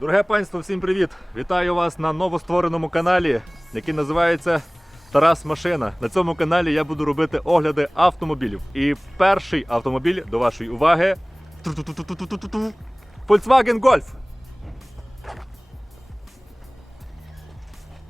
Дороге панство, всім привіт! Вітаю вас на новоствореному каналі, який називається Тарас Машина. На цьому каналі я буду робити огляди автомобілів. І перший автомобіль до вашої уваги Volkswagen Golf.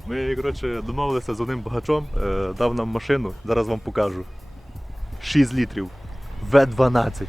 Ми, коротше, домовилися з одним багачом, е, дав нам машину, зараз вам покажу. 6 літрів. В12.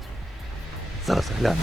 Зараз гляну.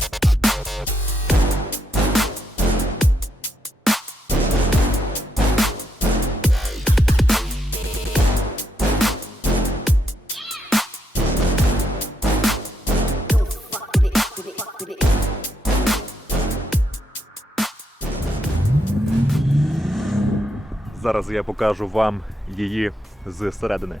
Зараз я покажу вам її зсередини.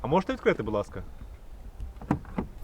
А можете відкрити, будь ласка?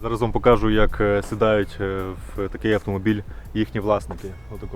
Зараз вам покажу, як е, сідають е, в такий автомобіль їхні власники. Отак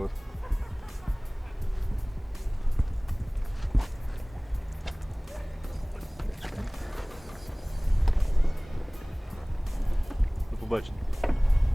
побачення.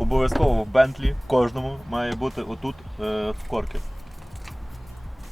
Обов'язково в Бентлі кожному має бути отут е, корки.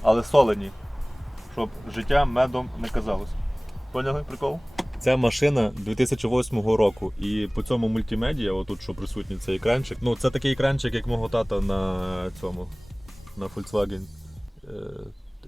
Але солені, щоб життя медом не казалось. Поняли прикол? Ця машина 2008 року, і по цьому мультимедіа, отут що присутній цей екранчик. Ну, це такий екранчик, як мого тата на цьому, на Volkswagen. Е,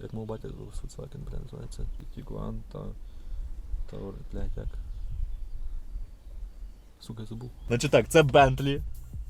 як мого батя звав Volkswagen, бля, називається Tiguan та. Блядь, як. Сука, я забув. Значить так, це Bentley.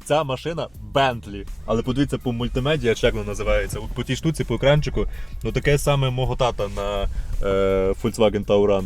Ця машина Bentley. Але подивіться по мультимедіа, як вона називається. По тій штуці, по екранчику, ну таке саме мого тата на е, Volkswagen Tauran.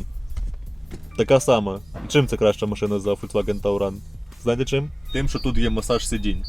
Така сама. Чим це краща машина за Volkswagen Tauran? Знаєте чим? Тим, що тут є масаж сидінь.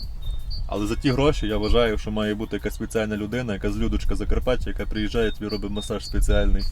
Але за ті гроші я вважаю, що має бути якась спеціальна людина, якась людочка Закарпаття, яка приїжджає тобі робить масаж спеціальний.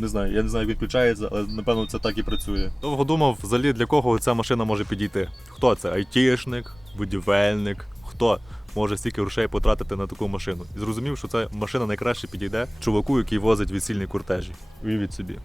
Не знаю, я не знаю, як відключається, але напевно це так і працює. Довго думав, взагалі для кого ця машина може підійти. Хто це? Айтішник, будівельник, хто може стільки грошей потратити на таку машину. І зрозумів, що ця машина найкраще підійде чуваку, який возить весільні кортежі. Уявіть собі.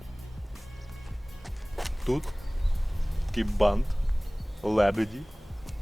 Тут такий бант, лебеді.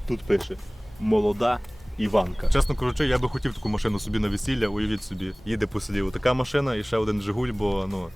Тут пише молода Іванка. Чесно кажучи, я би хотів таку машину собі на весілля, уявіть собі. Їде по селі така машина і ще один Жигуль, бо ну,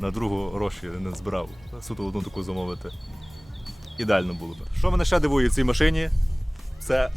на другу гроші не збирав. Суто одну таку замовити. Ідеально було б. Що мене ще дивує в цій машині? Це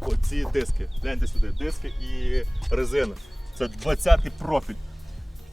оці диски. Гляньте сюди, диски і резина. Це 20-й профіль.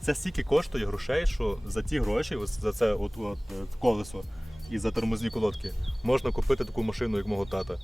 Це стільки коштує грошей, що за ті гроші, ось за це от, от, колесо і за тормозні колодки, можна купити таку машину, як мого тата.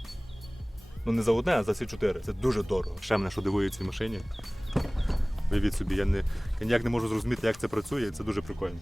Ну не за одне, а за всі чотири. Це дуже дорого. Ще мене що дивує в цій машині. Виявіть собі, я, не, ніяк не можу зрозуміти, як це працює, і це дуже прикольно.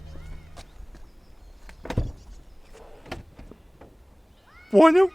Поняв?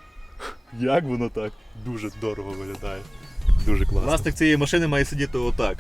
Як воно так? Дуже дорого виглядає. Дуже класно. Власник цієї машини має сидіти отак.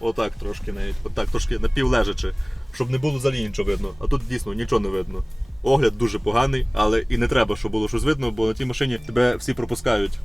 Отак трошки навіть. Отак трошки напівлежачи, щоб не було взагалі нічого видно. А тут дійсно нічого не видно. Огляд дуже поганий, але і не треба, щоб було щось видно, бо на тій машині тебе всі пропускають.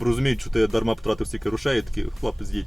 Розуміють, що ти дарма потратив стільки грошей і такі, хлопець, їдь.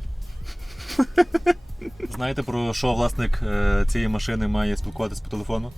Знаєте про що власник е, цієї машини має спілкуватися по телефону?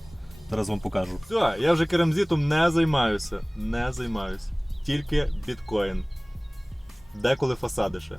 Зараз вам покажу. Все, я вже керамзитом не займаюся. Не займаюся. Тільки біткоін. Деколи фасади ще.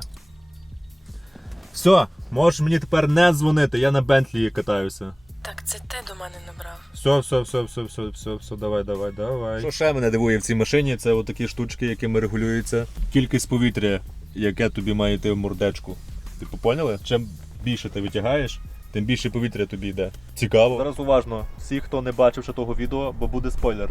Все, можеш мені тепер не дзвонити, я на Бентлі катаюся. Так це ти до мене набрав. Все, все, все, все, все, все, все, давай, давай, давай. Що ще мене дивує в цій машині, це отакі штучки, якими регулюється кількість повітря, яке тобі має йти в мордечку. Типу, поняли? Чим більше ти витягаєш, тим більше повітря тобі йде. Цікаво. Зараз уважно, всі, хто не бачив ще того відео, бо буде спойлер.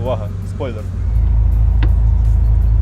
Увага, спойлер.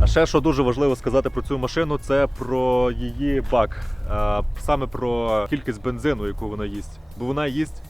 А ще що дуже важливо сказати про цю машину, це про її бак. А, Саме про кількість бензину, яку вона їсть. Бо вона їсть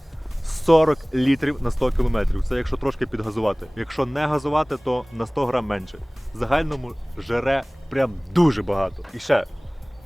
40 літрів на 100 кілометрів. Це якщо трошки підгазувати. Якщо не газувати, то на 100 грам менше. В загальному жере прям дуже багато. І ще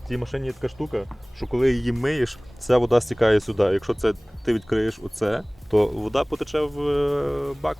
в цій машині є така штука, що коли її миєш, ця вода стікає сюди. Якщо це ти відкриєш оце, то вода потече в е, бак.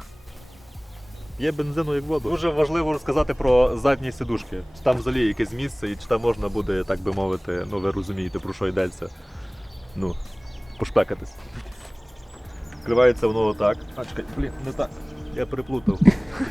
Є бензину як воду. Дуже важливо розказати про задні сидушки. Чи там взагалі якесь місце, і чи там можна буде, так би мовити, ну ви розумієте, про що йдеться. ну, пошпекатись. Відкривається воно отак. А, чекай, блін, не так. Я переплутав.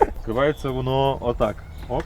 Відкривається воно отак. Оп.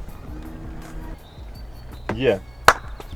Є.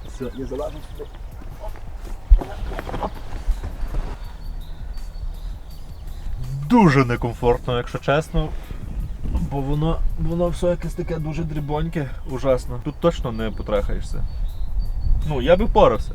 Все, я залажу сюди. Дуже некомфортно, якщо чесно. Бо воно, воно все якесь таке дуже дрібоньке, ужасно. Тут точно не потрахаєшся. Ну, я би впорався.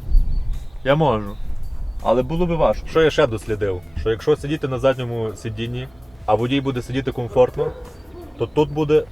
Я можу. Але було би важко. Що я ще дослідив? Що якщо сидіти на задньому сидінні, а водій буде сидіти комфортно, то тут буде.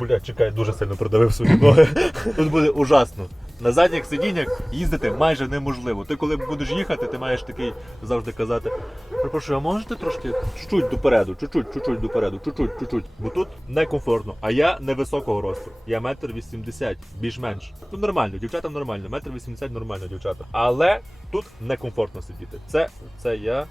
Бля, чекай, дуже сильно продавив свої ноги. Тут буде ужасно. На задніх сидіннях їздити майже неможливо. Ти коли будеш їхати, ти маєш такий завжди казати: Перепрошую, а можете трошки чуть-чуть допереду, чуть-чуть, чуть-чуть допереду, чуть-чуть, чуть-чуть. Бо тут некомфортно. А я невисокого росту. Я метр вісімдесят, більш-менш. Тут нормально, дівчатам нормально, метр вісімдесят нормально, дівчата. Але тут некомфортно сидіти. Це, це я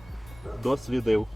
дослідив.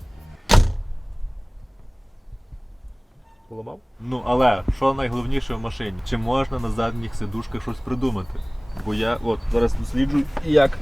Поламав? Ну, але що найголовніше в машині? Чи можна на задніх сидушках щось придумати? Бо я от зараз досліджую, як.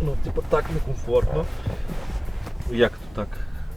Ну, типу, так некомфортно. Як то так?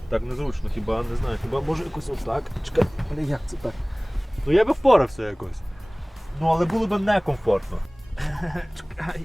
Так незручно, хіба не знаю, хіба може якось отак? Чекай, але як це так? Ну я би впорався якось. Ну, але було б некомфортно. Чекай.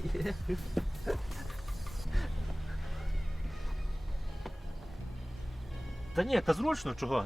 Та ні, та зручно чого?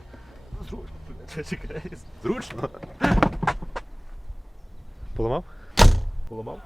Зручно, чекай. Зручно. Поламав? Поламав?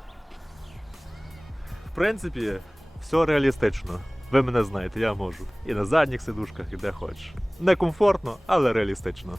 В принципі, все реалістично. Ви мене знаєте, я можу. І на задніх сидушках, і де хочеш. Некомфортно, але реалістично.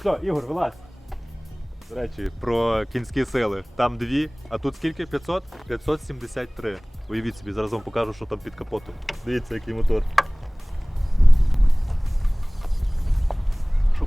Все, Ігор, вилазь. До речі, про кінські сили. Там дві, а тут скільки? 500? 573. Уявіть собі, зараз вам покажу, що там під капотом. Дивіться, який мотор.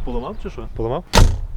Поламав чи що? Поламав?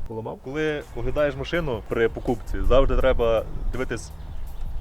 Поламав. Коли оглядаєш машину при покупці, завжди треба дивитись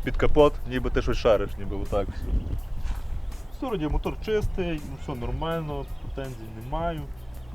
під капот, ніби ти щось шариш, ніби отак. все. Вроді мотор чистий, ну все нормально, претензій не маю.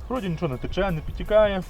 Вроді нічого не тече, не підтікає.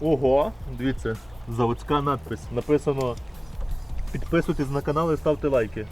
Ого, дивіться, заводська надпись. Написано підписуйтесь на канал і ставте лайки.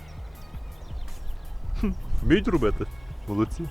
Вміють робити? Молодці.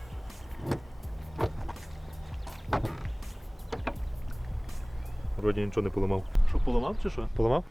Вроді нічого не поламав. Що, поламав чи що? Поламав?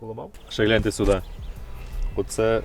Поламав? Ще гляньте сюди. Оце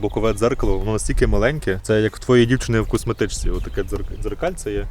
бокове дзеркало, воно настільки маленьке, це як в твоїй дівчини в косметичці. Отаке дзерк- дзеркальце є.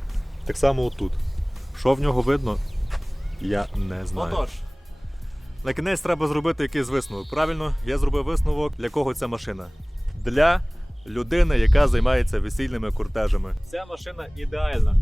Так само отут. Що в нього видно, я не знаю. Отож. На кінець треба зробити якийсь висновок. Правильно, я зробив висновок, для кого ця машина. Для людини, яка займається весільними кортежами. Ця машина ідеальна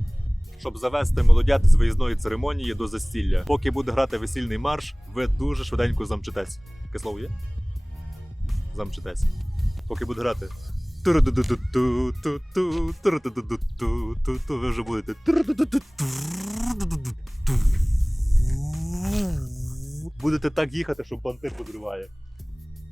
щоб завести молодят з виїзної церемонії до застілля. Поки буде грати весільний марш, ви дуже швиденько замчитесь. Таке слово є? Замчитесь. Поки буде грати. Ви вже будете. Будете так їхати, що банти подриває.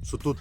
Що тут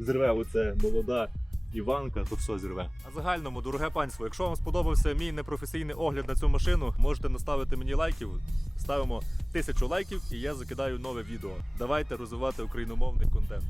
зірве оце молода Іванка, то все зірве. А загальному, дороге панство, якщо вам сподобався мій непрофесійний огляд на цю машину, можете наставити мені лайків. Ставимо тисячу лайків і я закидаю нове відео. Давайте розвивати україномовний контент.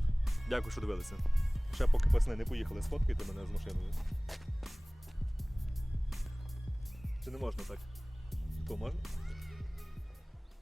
Дякую, що дивилися. Ще поки пацани не поїхали, сфоткайте мене з машиною. Чи не можна так? То можна?